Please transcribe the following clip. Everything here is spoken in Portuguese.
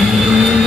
Música